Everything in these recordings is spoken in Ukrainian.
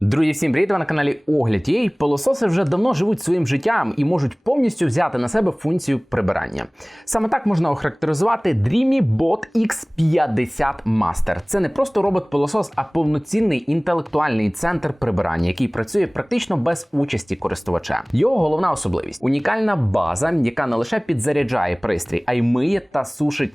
Друзі, всім привіт! Ви на каналі Огляд Єй. Пилососи вже давно живуть своїм життям і можуть повністю взяти на себе функцію прибирання. Саме так можна охарактеризувати Dreamy Bot X50 Master. Це не просто робот-пилосос, а повноцінний інтелектуальний центр прибирання, який працює практично без участі користувача. Його головна особливість унікальна база, яка не лише підзаряджає пристрій, а й миє та сушить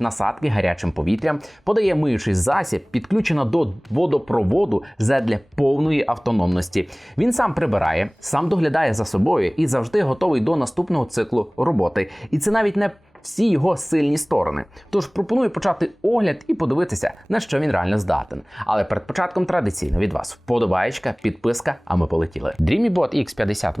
насадки гарячим повітрям, подає миючий засіб, підключена до водопроводу задля повної автономності. Він сам прибирає, сам доглядає за собою і завжди готовий до наступного циклу роботи. І це навіть не всі його сильні сторони. Тож пропоную почати огляд і подивитися, на що він реально здатен. Але перед початком традиційно від вас вподобаєчка, підписка, а ми полетіли. DreamyBot X50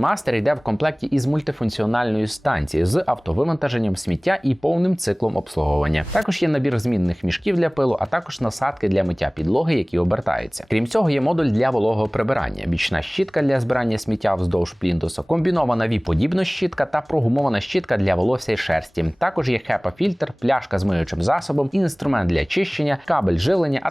Master йде в комплекті із мультифункціональною станцією з автовивантаженням сміття і повним циклом обслуговування. Також є набір змінних мішків для пилу, а також насадки для миття підлоги, які обертаються. Крім цього, є модуль для вологого прибирання, бічна щітка для збирання сміття вздовж плінтуса, комбінована ві-подібна щітка та прогумована щітка для волосся і шерсті. Також є HEPA-фільтр, пляшка з миючим засобом, інструмент для чищення, кабель жилення, а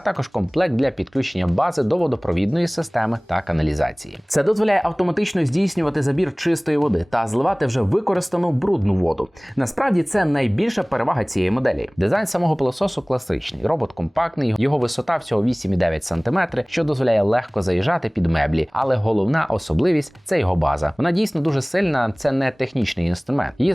також комплект для підключення бази до водопровідної системи та каналізації. Це дозволяє автоматично здійснювати забір чистої води та зливати вже використану брудну воду. Насправді це найбільша перевага цієї моделі. Дизайн самого пилососу класичний, робот компактний, його висота всього 8,9 см, що дозволяє легко заїжджати під меблі. Але головна особливість це його база. Вона дійсно дуже сильна, це не технічний інструмент. Її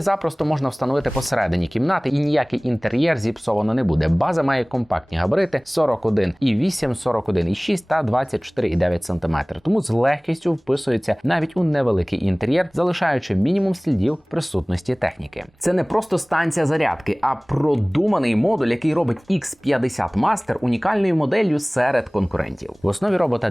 запросто можна встановити посередині кімнати, і ніякий інтер'єр зіпсовано не буде. База має компактні габарити 41,8, 41,6 та 24,9 см. Тому з легкістю вписується навіть у невеликий інтер'єр, залишаючи мінімум слідів присутності техніки. Це не просто станція зарядки, а продуманий модуль, який робить X50 Master унікальною моделлю серед конкурентів. В основі робота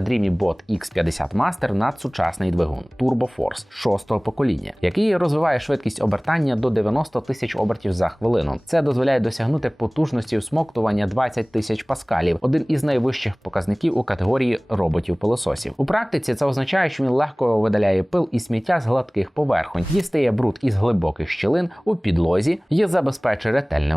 DreamyBot X50 Master надсучасний двигун Turbo Force шостого покоління, який розвиває швидкість обертання до 90 тисяч обертів хвилину. Це дозволяє досягнути потужності всмоктування 20 тисяч паскалів, один із найвищих показників у категорії роботів-пилососів. У практиці це означає, що він легко видаляє пил і сміття з гладких поверхонь, дістає бруд із глибоких щілин у підлозі і забезпечує ретельне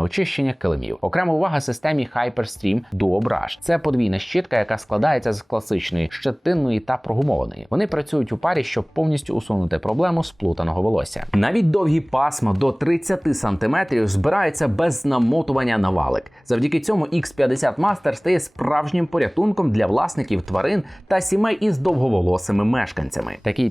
очищення килимів. Окрема увага системі HyperStream Duo Brush. Це подвійна щітка, яка складається з класичної щетинної та прогумованої. Вони працюють у парі, щоб повністю усунути проблему сплутаного волосся. Навіть довгі пасма до 30 см збираються без намотування на валик. Завдяки цьому X50 Master стає справжнім порятунком для власників тварин та сімей із довговолосими мешканцями. Такий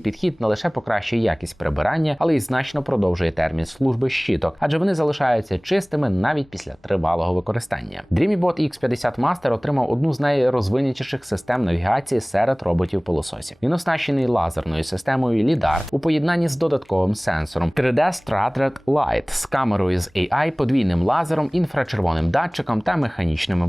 підхід не лише покращує якість прибирання, але й значно продовжує термін служби щіток, адже вони залишаються чистими навіть після тривалого використання. DreamyBot X50 Master отримав одну з найрозвинятіших систем навігації серед роботів-пилососів. Він оснащений лазерною системою LiDAR у поєднанні з додатковим сенсором 3D Structured Light з камерою з AI, подвійним лазером, інфрачервоним датчиком та механічним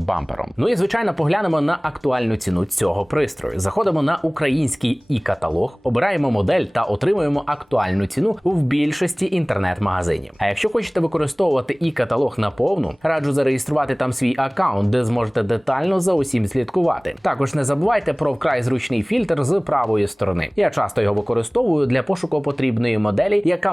бампером. Ну і звичайно, поглянемо на актуальну ціну цього пристрою. Заходимо на український і-каталог, обираємо модель та отримуємо актуальну ціну в більшості інтернет-магазинів. А якщо хочете використовувати і-каталог наповну, раджу зареєструвати там свій аккаунт, де зможете детально за усім слідкувати. Також не забувайте про вкрай зручний фільтр з правої сторони. Я часто його використовую для пошуку потрібної моделі, яка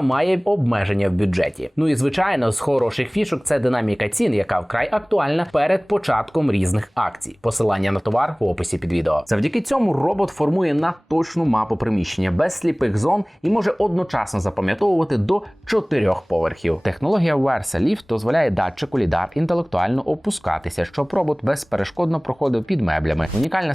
має обмеження в бюджеті. Ну і звичайно, з хороших фішок це динаміка цін, яка вкрай актуальна перед початком різних акцій. Посилання на товар в описі під відео. Завдяки цьому робот формує на точну мапу приміщення без сліпих зон і може одночасно запам'ятовувати до чотирьох поверхів. Технологія Versa Lift дозволяє датчику лідар інтелектуально опускатися, щоб робот безперешкодно проходив під меблями. Унікальна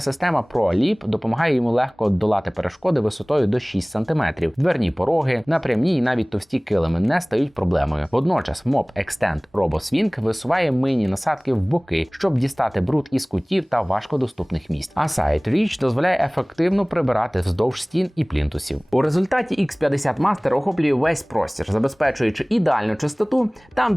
система ProLip допомагає йому легко долати перешкоди висотою до 6 см. Дверні пороги, напрямні і навіть товсті килими не стають проблемою. Водночас Mob Extend RoboSwing висуває мийні насадки в боки, щоб дістати бруд із кутів та важкодоступних місць. А Side Reach дозволяє ефективно прибирати вздовж стін і плінтусів. У результаті X50 Master охоплює весь простір, забезпечуючи ідеальну чистоту там,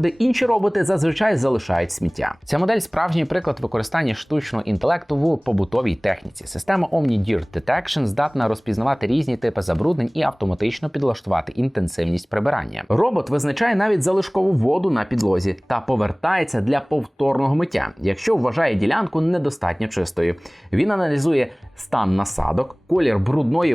де інші роботи зазвичай залишають сміття. Ця модель справжній приклад використання штучного інтелекту в побутовій техніці. Система Omni Dirt Detection здатна розпізнавати різні типи забруднень і автоматично підлаштувати інтенсивність прибирання. Робот визначає навіть залишкову воду на підлозі та повертається для повторного миття, якщо вважає ділянку недостатньо чистою. Він аналізує стан насадок, колір брудної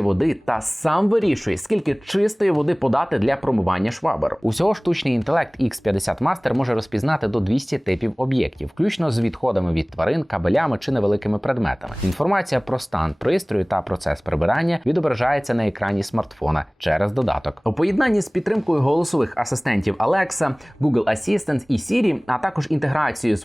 води та сам вирішує, скільки чистої води подати для промивання швабер. Усього штучний інтелект X50 Master може розпізнати до 200 типів об'єктів, включно з відходами від тварин, кабелями чи невеликими предметами. Інформація про стан пристрою та процес прибирання відображається на екрані смартфона через додаток. У поєднанні з підтримкою голосових асистентів Alexa, Google Assistant і Siri, а також інтеграцією з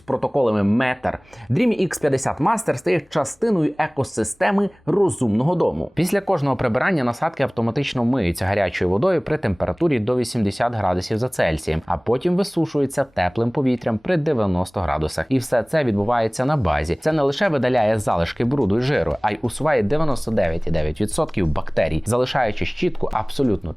протоколами Matter, Dreamy X50 Master стає частиною екосистеми розумного дому. Після кожного прибирання насадки автоматично миються гарячою водою при температурі до 80 градусів за Цельсієм, а потім висушуються теплим повітрям при 90 градусах. І все це відбувається на базі. Це не лише видаляє залишки бруду і жиру, а й усуває 99,9% бактерій, залишаючи щітку абсолютно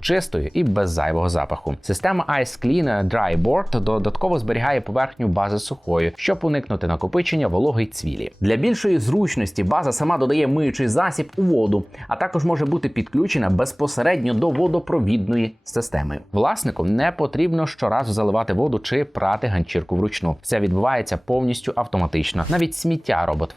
чистою і без зайвого запаху. Система Ice Clean Dry Board додатково зберігає поверхню бази сухою, щоб уникнути накопичення вологи й цвілі. Для більшої зручності база сама додає миючий засіб у воду, а також може бути підключена безпосередньо до водопровідної системи. Власнику не потрібно щоразу заливати воду чи прати ганчірку вручну. Це відбувається повністю автоматично. Навіть сміття робот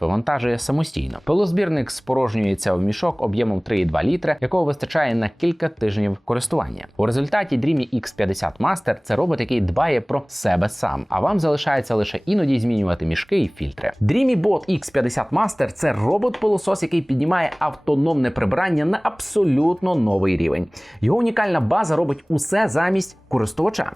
вивантажує самостійно. Пилозбірник спорожнюється в мішок об'ємом 3,2 літра, якого вистачає на кілька тижнів користування. У результаті Dreamy X50 Master – це робот, який дбає про себе сам, а вам залишається лише іноді змінювати мішки і фільтри. Dreamy Bot X50 Master – це робот-пилосос, який піднімає автономне прибирання на абсолютно новий рівень. Його унікальна база робить усе замість користувача.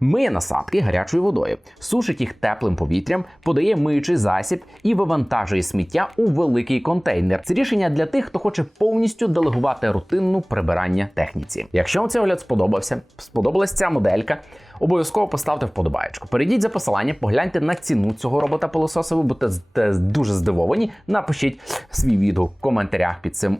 Миє насадки гарячою водою, сушить їх теплим повітрям, подає миючий засіб і вивантажує сміття у великий контейнер. Це рішення для тих, хто хоче повністю делегувати рутинну прибирання техніці. Якщо вам цей огляд сподобався, сподобалась ця моделька. Обов'язково поставте вподобаєчку. Перейдіть за посилання, погляньте на ціну цього робота пилососа. Ви будете те- дуже здивовані. Напишіть свій відгук в коментарях під цим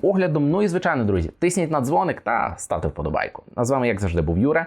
оглядом. Ну і звичайно, друзі, тисніть на дзвоник та ставте вподобайку. А з вами, як завжди, був Юра,